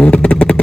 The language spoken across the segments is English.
Oh.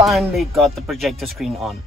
Finally got the projector screen on.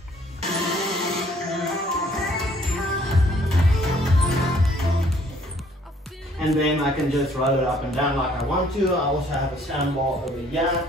And then I can just roll it up and down like I want to. I also have a soundbar over here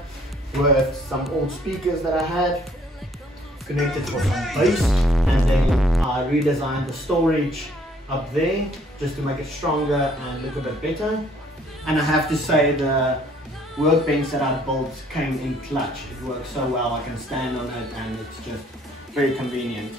with some old speakers that I had connected for some bass. And then I redesigned the storage up there just to make it stronger and look a bit better. And I have to say the workbench that I built came in clutch. It works so well, I can stand on it and it's just very convenient.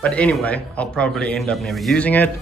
But anyway, I'll probably end up never using it.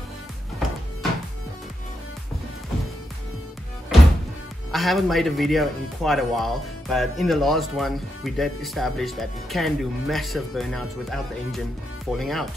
I haven't made a video in quite a while, but in the last one, we did establish that it can do massive burnouts without the engine falling out.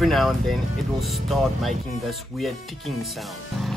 Every now and then it will start making this weird ticking sound.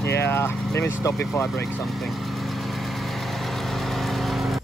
Yeah, let me stop before I break something.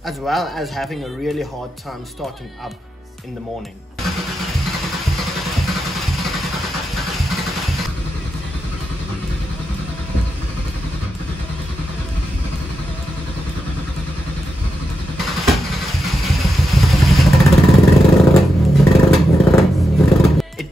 As well as having a really hard time starting up in the morning.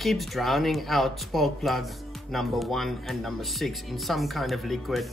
Keeps drowning out spark plug number one and number six in some kind of liquid.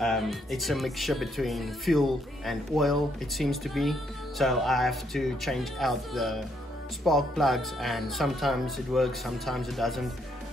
Um, it's a mixture between fuel and oil, it seems to be. So I have to change out the spark plugs and sometimes it works, sometimes it doesn't.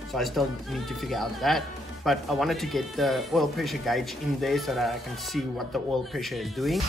So I still need to figure out that. But I wanted to get the oil pressure gauge in there so that I can see what the oil pressure is doing.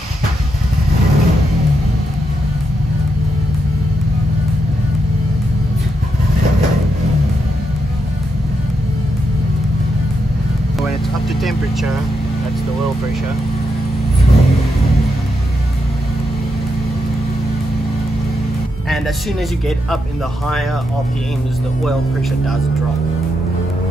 And as soon as you get up in the higher RPMs, the oil pressure does drop.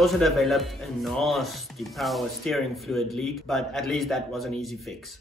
Also developed a nasty power steering fluid leak, but at least that was an easy fix.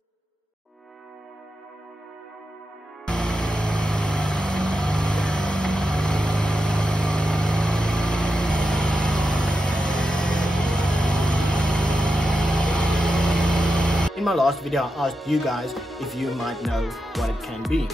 In my last video, I asked you guys if you might know what it can be,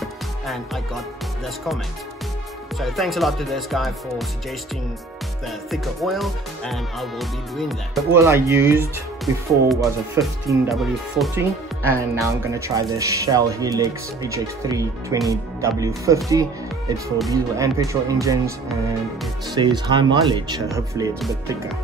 and I got this comment. So thanks a lot to this guy for suggesting the thicker oil, and I will be doing that. The oil I used before was a 15W40, and now I'm gonna try this Shell Helix HX320W50. It's for diesel and petrol engines, and it says high mileage, so hopefully it's a bit thicker,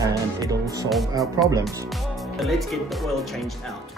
and it'll solve our problems. So let's get the oil changed out.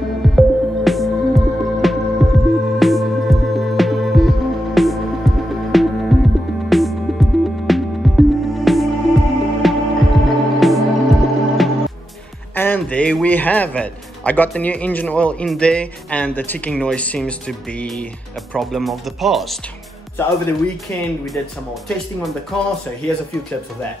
I got the new engine oil in there and the ticking noise seems to be a problem of the past. So over the weekend we did some more testing on the car, so here's a few clips of that.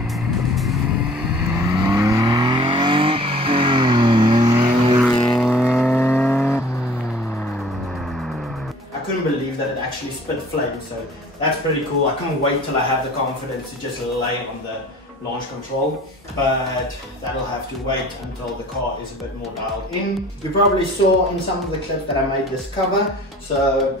Spit flames. So that's pretty cool. I can't wait till I have the confidence to just lay on the launch control, but that'll have to wait until the car is a bit more dialed in. You probably saw in some of the clips that I made this cover. So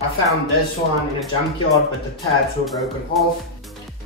I found this one in a junkyard, but the tabs were broken off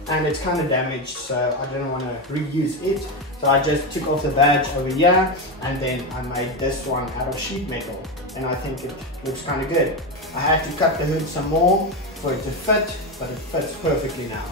and it's kind of damaged so I didn't want to reuse it so I just took off the badge over here and then I made this one out of sheet metal and I think it looks kind of good. I had to cut the hood some more for it to fit but it fits perfectly now.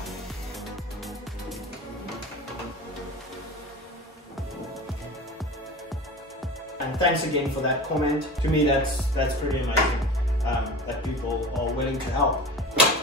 And thanks again for that comment. To me that's that's pretty amazing um, that people are willing to help.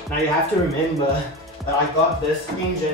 Now you have to remember that I got this engine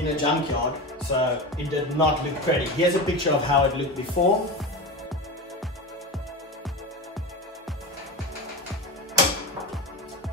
in a junkyard, so it did not look pretty. Here's a picture of how it looked before.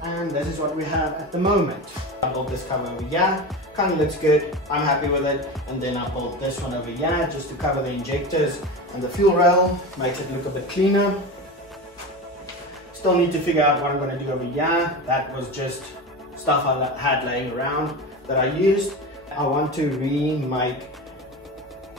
And this is what we have at the moment. I built this cover over here, kind of looks good, I'm happy with it. And then I built this one over here just to cover the injectors and the fuel rail, makes it look a bit cleaner. Still need to figure out what I'm gonna do over here. That was just stuff I had laying around that I used. I want to remake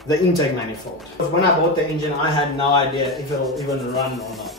the intake manifold. When I bought the engine, I had no idea if it'll even run or not.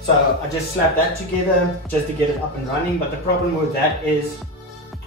So I just slapped that together just to get it up and running. But the problem with that is,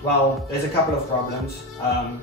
well, there's a couple of problems. Um,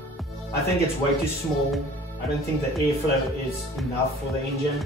I think it's way too small. I don't think the airflow is enough for the engine.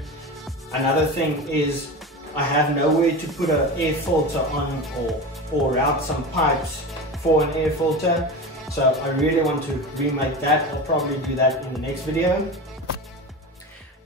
Another thing is I have nowhere to put an air filter on or, or route some pipes for an air filter. So I really want to remake that. I'll probably do that in the next video.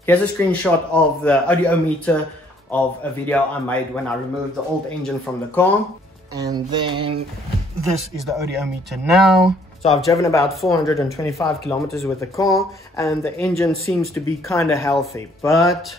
Here's a screenshot of the odometer of a video I made when I removed the old engine from the car. And then this is the odometer now. So I've driven about 425 kilometers with the car and the engine seems to be kind of healthy, but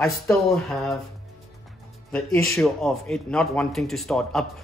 I still have the issue of it not wanting to start up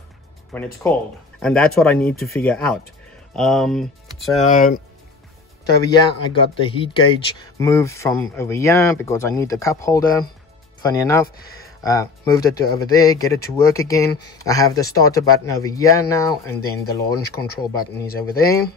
when it's cold. And that's what I need to figure out. Um, so over here, I got the heat gauge moved from over here because I need the cup holder. Funny enough, uh, moved it to over there, get it to work again. I have the starter button over here now, and then the launch control button is over there.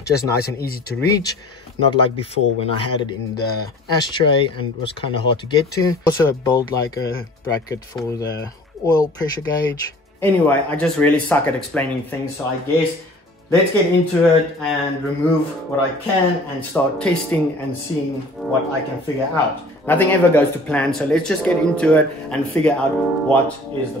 Just nice and easy to reach not like before when I had it in the ashtray and was kind of hard to get to. Also built like a bracket for the oil pressure gauge. Anyway, I just really suck at explaining things, so I guess let's get into it and remove what I can and start testing and seeing what I can figure out. Nothing ever goes to plan, so let's just get into it and figure out what is the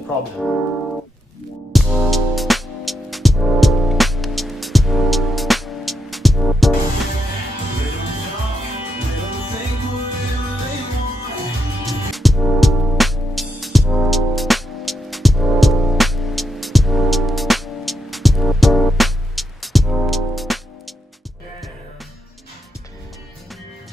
problem.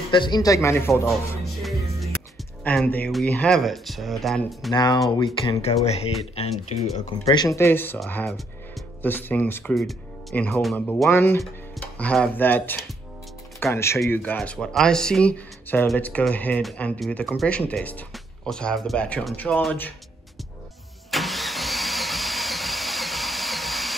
Get this intake manifold off. And there we have it. So then now we can go ahead and do a compression test. So I have this thing screwed in hole number one. I have that kind of show you guys what I see. So let's go ahead and do the compression test. Also have the battery on charge.